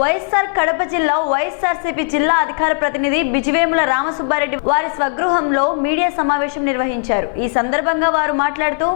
వైఎస్ఆర్ కడప జిల్లా వైఎస్ఆర్సీపీ జిల్లా అధికార ప్రతినిధి బిజివేముల రామసుబ్బారెడ్డి వారి స్వగృహంలో మీడియా సమావేశం నిర్వహించారు. ఈ సందర్భంగా వారు మాట్లాడుతూ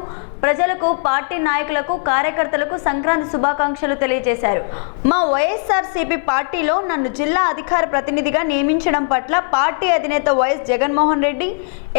ప్రజలకు పార్టీ నాయకులకు కార్యకర్తలకు సంక్రాంతి శుభాకాంక్షలు తెలియజేశారు. మా వైఎస్ఆర్సీపీ పార్టీలో నన్ను జిల్లా అధికార ప్రతినిధిగా నియమించడం పట్ల పార్టీ అధినేత వైఎస్ జగన్మోహన్ రెడ్డి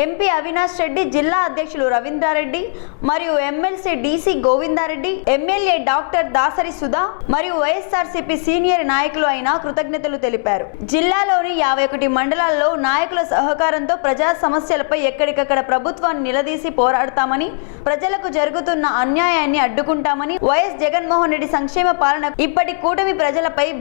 ఎంపీ అవినాష్ రెడ్డి జిల్లా అధ్యక్షులు రవీంద్రారెడ్డి మరియు MLC DC Govinda Reddy MLA doctor Dasari Sudha మరియు వైఎస్ఆర్సీపీ సీనియర్ నాయకులు అయిన కృతజ్ఞతలు తెలిపారు. జిల్లాలోని యాభై ఒకటి మండలాల్లో నాయకుల సహకారంతో ప్రజా సమస్యలపై ఎక్కడికక్కడ ప్రభుత్వాన్ని నిలదీసి పోరాడతామని ప్రజలకు జరుగుతున్న అన్యాయాన్ని అడ్డుకుంటామని వైఎస్ జగన్మోహన్ రెడ్డి సంక్షేమ పాలన ఇప్పటి కూటమి ప్రజలపై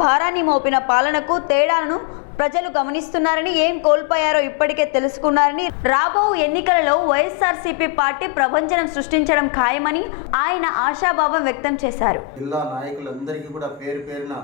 భారాన్ని మోపిన పాలనకు తేడాలను ప్రజలు గమనిస్తున్నారని ఏం కోల్పోయారో ఇప్పటికే తెలుసుకున్నారని రాబో ఎన్నికలలో వైఎస్ఆర్సీపీ పార్టీ ప్రపంచం సృష్టించడం ఖాయమని ఆయన ఆశాభావం వ్యక్తం చేశారు. జిల్లా నాయకులందరికీ కూడా పేరు పేరున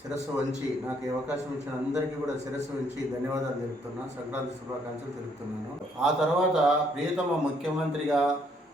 శిరస్సు వంచి నాకు ఈ అవకాశం ఇచ్చిన అందరికీ కూడా శిరస్సు వంచి ధన్యవాదాలు తెలుపుతున్నా. సంక్రాంతి శుభాకాంక్షలు తెలుపుతున్నాను. ఆ తర్వాత ప్రియతమ ముఖ్యమంత్రిగా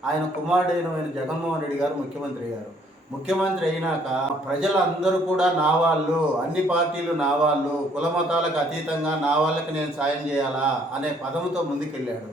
ఆయన కుమారుడైన జగన్మోహన్ రెడ్డి గారు ముఖ్యమంత్రి అయ్యారు. ముఖ్యమంత్రి అయినాక ప్రజలందరూ కూడా నా వాళ్ళు అన్ని పార్టీలు నా వాళ్ళు కుల మతాలకు అతీతంగా నా వాళ్ళకి నేను సాయం చేయాలా అనే పదంతో ముందుకెళ్ళాడు.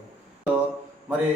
మరి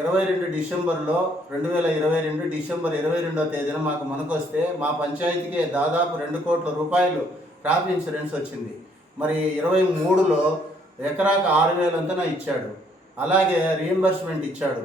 ఇరవై రెండు డిసెంబర్లో రెండు వేల ఇరవై రెండు డిసెంబర్ ఇరవై రెండో తేదీన మాకు మనకొస్తే మా పంచాయతీకి దాదాపు రెండు కోట్ల రూపాయలు క్రాప్ ఇన్సూరెన్స్ వచ్చింది. మరి ఇరవై మూడులో ఎకరాకు ఆరు వేలంతా ఇచ్చాడు. అలాగే రీఎంబర్స్మెంట్ ఇచ్చాడు.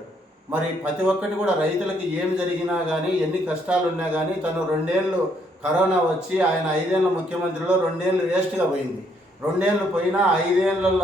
మరి ప్రతి ఒక్కటి కూడా రైతులకి ఏం జరిగినా కానీ ఎన్ని కష్టాలు ఉన్నా కానీ తను రెండేళ్ళు కరోనా వచ్చి ఆయన ఐదేళ్ళ ముఖ్యమంత్రిలో రెండేళ్ళు వేస్ట్గా పోయింది. రెండేళ్ళు పోయినా ఐదేళ్ళ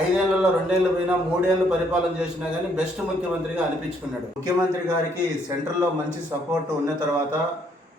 ఐదేళ్ళలో రెండేళ్ళు పోయినా మూడేళ్ళు పరిపాలన చేసినా కానీ బెస్ట్ ముఖ్యమంత్రిగా అనిపించుకున్నాడు. ముఖ్యమంత్రి గారికి సెంట్రల్లో మంచి సపోర్ట్ ఉన్న తర్వాత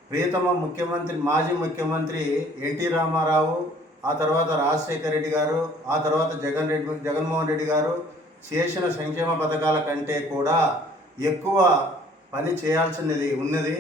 ప్రియతమ ముఖ్యమంత్రి మాజీ ముఖ్యమంత్రి ఎన్టీ రామారావు ఆ తర్వాత రాజశేఖర రెడ్డి గారు ఆ తర్వాత జగన్ రెడ్డి జగన్మోహన్ రెడ్డి గారు చేసిన సంక్షేమ పథకాల కంటే కూడా ఎక్కువ పని చేయాల్సినది ఉన్నది.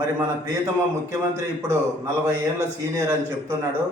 మరి మన ప్రియతమ ముఖ్యమంత్రి ఇప్పుడు నలభై ఏళ్ళ సీనియర్ అని చెప్తున్నాడు.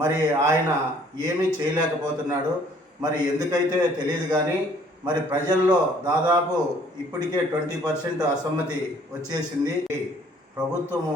మరి ఆయన ఏమీ చేయలేకపోతున్నాడు. మరి ఎందుకైతే తెలియదు కానీ మరి ప్రజల్లో దాదాపు ఇప్పటికే ట్వంటీ పర్సెంట్ అసమ్మతి వచ్చేసింది. ప్రభుత్వము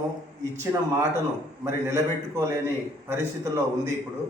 ఇచ్చిన మాటను మరి నిలబెట్టుకోలేని పరిస్థితుల్లో ఉంది ఇప్పుడు.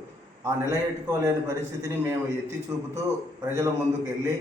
ఆ నిలబెట్టుకోలేని పరిస్థితిని మేము ఎత్తి చూపుతూ ప్రజల ముందుకు వెళ్ళి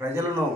ప్రజలను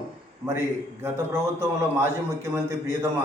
మరి గత ప్రభుత్వంలో మాజీ ముఖ్యమంత్రి ప్రియతమ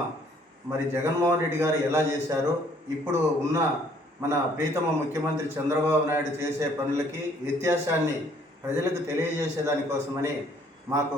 మరి జగన్మోహన్ రెడ్డి గారు ఎలా చేశారో? ఇప్పుడు ఉన్న మన ప్రీతమ ముఖ్యమంత్రి చంద్రబాబు నాయుడు చేసే పనులకి వ్యత్యాసాన్ని ప్రజలకు తెలియజేసే దానికోసమని మాకు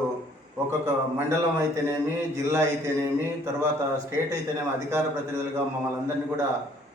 ఒక్కొక్క మండలం అయితేనేమి జిల్లా అయితేనేమి తర్వాత స్టేట్ అయితేనేమి అధికార ప్రతినిధులుగా మమ్మల్ని అందరినీ కూడా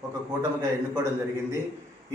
ఒక కూటమిగా ఎన్నుకోవడం జరిగింది.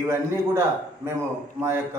ఇవన్నీ కూడా మేము మా యొక్క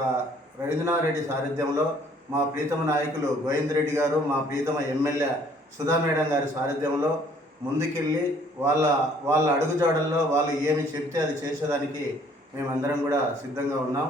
రవీంద్రనాథ్ రెడ్డి సారథ్యంలో మా ప్రీతమ నాయకులు గోవింద్ రెడ్డి గారు మా ప్రీతమ ఎమ్మెల్యే సుధా మేడం గారి సారథ్యంలో ముందుకెళ్ళి వాళ్ళ వాళ్ళ అడుగుజాడల్లో వాళ్ళు ఏమి చెప్తే అది చేసేదానికి మేమందరం కూడా సిద్ధంగా ఉన్నాం.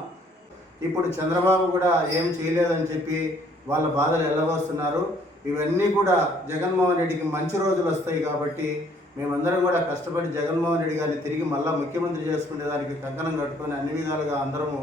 ఇప్పుడు చంద్రబాబు కూడా ఏం చేయలేదని చెప్పి వాళ్ళ బాధలు ఎల్లబోస్తున్నారు ఇవన్నీ కూడా జగన్మోహన్ రెడ్డికి మంచి రోజులు వస్తాయి కాబట్టి మేమందరం కూడా కష్టపడి జగన్మోహన్ రెడ్డి గారిని తిరిగి మళ్ళీ ముఖ్యమంత్రి చేసుకునే దానికి కంకణం కట్టుకొని అన్ని విధాలుగా అందరము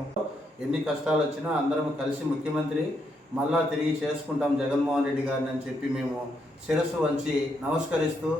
ఎన్ని కష్టాలు వచ్చినా అందరం కలిసి ముఖ్యమంత్రి మళ్ళా తిరిగి చేసుకుంటాం జగన్మోహన్ రెడ్డి గారిని అని చెప్పి మేము శిరస్సు వంచి నమస్కరిస్తూ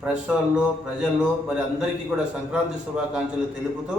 ప్రెస్ వాళ్ళు ప్రజలు మరి అందరికీ కూడా సంక్రాంతి శుభాకాంక్షలు తెలుపుతూ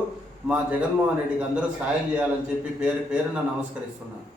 మా జగన్మోహన్ రెడ్డికి అందరూ సాయం చేయాలని చెప్పి పేరు పేరున నమస్కరిస్తున్నాను.